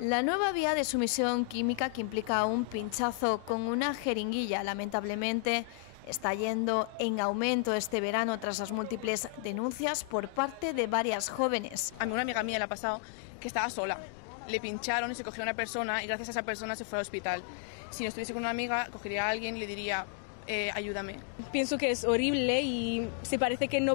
La nueva vía de sumisión química que implica un pinchazo con una jeringuilla, lamentablemente, está yendo en aumento este verano tras las múltiples denuncias por parte de varias jóvenes. A mí una amiga mía le ha pasado que estaba sola. Le pincharon y se cogió a una persona y gracias a esa persona se fue al hospital. Si no estuviese con una amiga, cogería a alguien y le diría, eh, ayúdame. Pienso que es horrible y se parece que no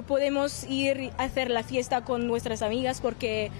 podemos ir a hacer la fiesta con nuestras amigas porque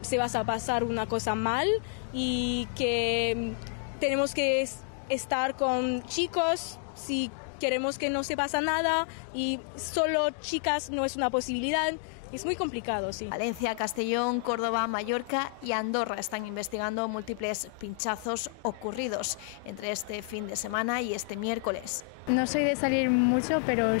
se va a pasar una cosa mal y que tenemos que estar con chicos si queremos que no se pasa nada y solo chicas no es una posibilidad. Es muy complicado, sí. Valencia, Castellón, Córdoba, Mallorca y Andorra están investigando múltiples pinchazos ocurridos entre este fin de semana y este miércoles. No soy de salir mucho, pero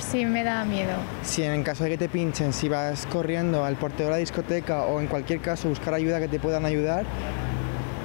sí me da miedo. Si en caso de que te pinchen, si vas corriendo al portero de la discoteca o en cualquier caso buscar ayuda que te puedan ayudar,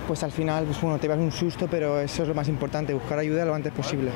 pues al final pues bueno, te vas un susto, pero eso es lo más importante, buscar ayuda lo antes posible.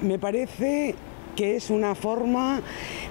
Me parece que es una forma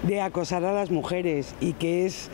de acosar a las mujeres y que es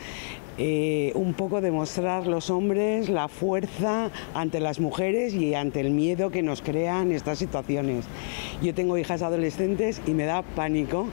eh, un poco demostrar los hombres la fuerza ante las mujeres y ante el miedo que nos crean estas situaciones. Yo tengo hijas adolescentes y me da pánico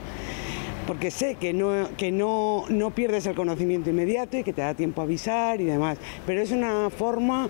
porque sé que no, que no, no pierdes el conocimiento inmediato y que te da tiempo a avisar y demás, pero es una forma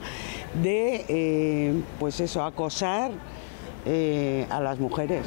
de, eh, pues eso, acosar eh, a las mujeres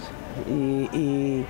y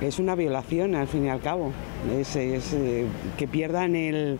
es una violación al fin y al cabo. Es, eh, que pierdan el,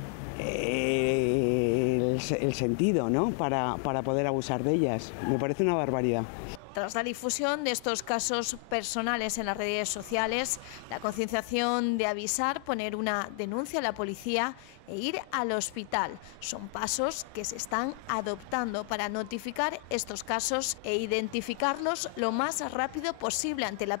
el, el, sentido ¿no? para, para poder abusar de ellas. Me parece una barbaridad. Tras la difusión de estos casos personales en las redes sociales, la concienciación de avisar, poner una denuncia a la policía e ir al hospital son pasos que se están adoptando para notificar estos casos e identificarlos lo más rápido posible ante la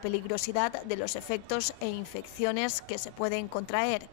peligrosidad de los efectos e infecciones que se pueden contraer.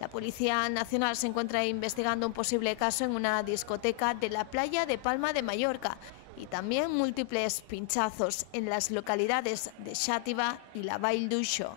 La Policía Nacional se encuentra investigando un posible caso en una discoteca de la playa de Palma de Mallorca y también múltiples pinchazos en las localidades de Xátiva y la Vall d'Uixó.